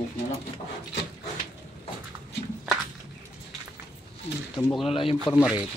Tumbok na lang. Tumbok na lang yung forma rito.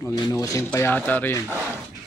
Magnunusing pa yata rin.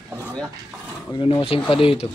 Ano kuya? Magnunusing pa dito.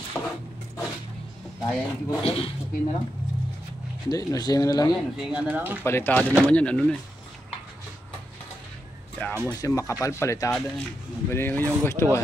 Kaya yung siguro yan. Okay na lang. Hindi, nusing na lang yan. Nusingan na lang. Palitado naman yan, ano na eh. Kaya mo siya makapal, eh. Ganun yun yung gusto ko.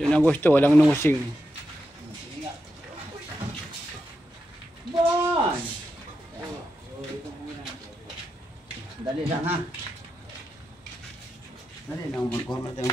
Yun ang gusto, walang nusing. Bon! Dali lang ha. Dali lang mag-forma tayo.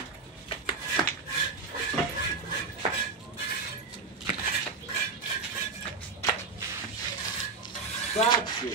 Saksi.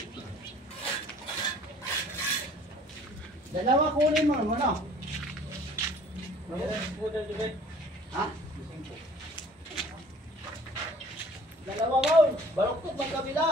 Dalawa kunin mo mo no? Ha? Dalawa mo! Baloktok magkabila!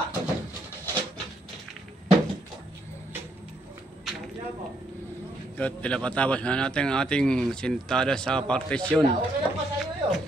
At pinapatapos na natin ang ating sintada sa partisyon Okay lang pa sa'yo yun.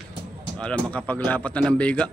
para makapaglapat na ng biga.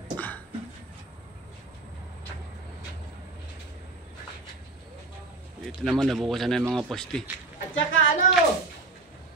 Ito naman, nabukasan na yung mga poste. At saka ano?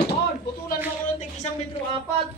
On, putulan mo ako ng isang metro apat.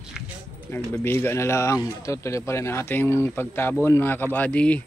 Nagbabiga na lang. Ito, tuloy pa rin ang ating pagtabon mga kabady.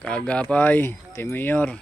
Kagapay, Timiyor.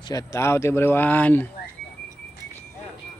Shout out everyone.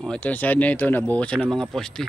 O, ito yung side na ito, nabukasan ng mga poste.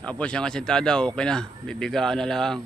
Tapos yung asentada, okay na. Bibigaan na lang.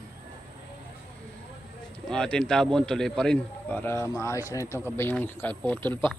Ang ating tabon tuloy pa rin para maayos na itong kabayong kaputol pa.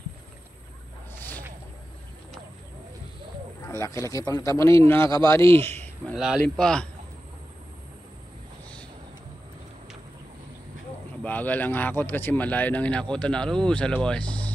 Laki-laki pang tabunin mga kabady. Malalim pa. Mabagal ang hakot kasi malayo nang hinakotan na ro sa labas.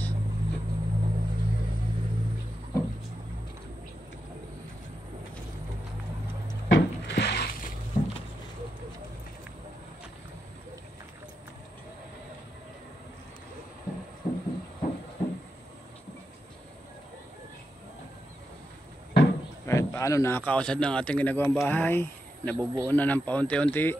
Paano nakakausad ng ating ginagawang bahay. Nabubuo na ng paunti-unti.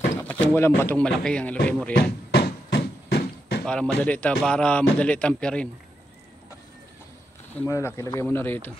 Dapat yung walang batong malaki ang ilagay mo riyan. Para madali ta para madali tampirin. Yung malalaki ilagay mo na rito.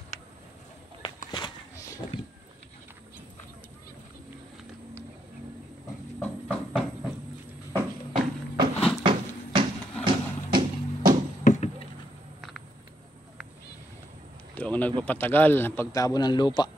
Ang nagpapatagal ng pagtabo ng lupa.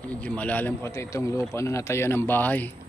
Medyo malalim ito itong lupa na natayo ng bahay.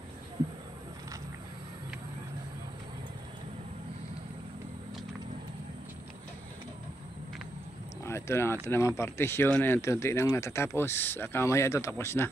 Ito na ito naman partisyon ayan tunti nang natatapos. Kamaya ito tapos na.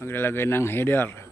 Maglalagay ng header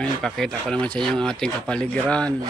Ayan, pakita ko naman sa inyo ang ating kapaligiran.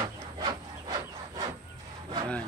Ayan.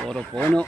Puro puno.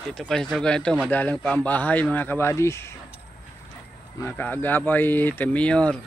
Dito kasi sa lugar ito, madalang pa ang bahay mga kabady. Mga kaagapay, temiyor.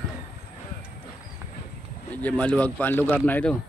Medyo maluwag pa ang lugar na ito.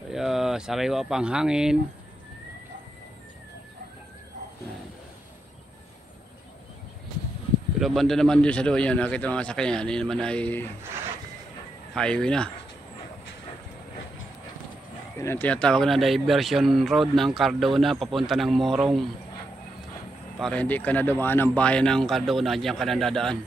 Kaya sariwa pang hangin. Banda naman dyan sa doon yan, nakita mga sakyan, hindi naman ay highway na. Yan ang tinatawag na diversion road ng Cardona papunta ng Morong. Para hindi ka na dumaan ng bayan ng Cardona, diyan ka na dadaan.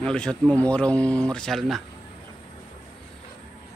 Ang mo, Morong Rizal na.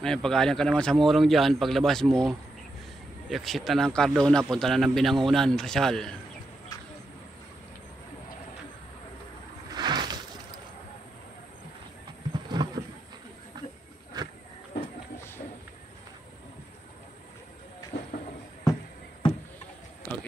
Ngayon, pag ka naman sa Morong dyan, paglabas mo, exit na ng Cardona punta na ng Binangunan Rizal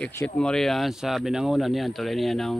exit mo riyan sa Binangunan yan. Tuloy na yan ng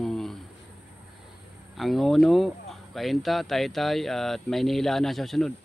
Angono, Kainta, Taytay at Maynila na sa sunod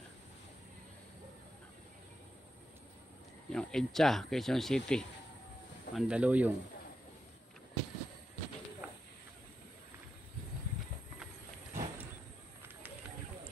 yung EDSA, Quezon City Mandaluyong.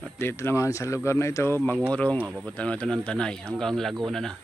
At dito naman sa lugar na ito Mangurong, papunta naman ito ng Tanay hanggang Laguna na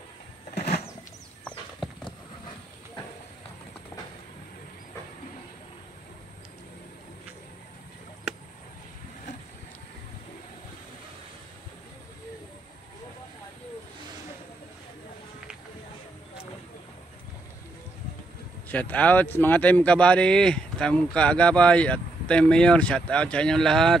Shout out mga team kabady, team kaagapay at team mayor. Shout out sa inyong lahat.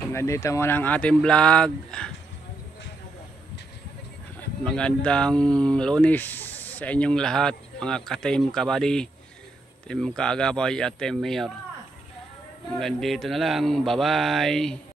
Hanggang dito muna ang ating vlog. At magandang lunis sa inyong lahat mga ka-team kabady, team kaagapay at team mayor. Hanggang dito na lang. Bye bye.